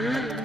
Mm.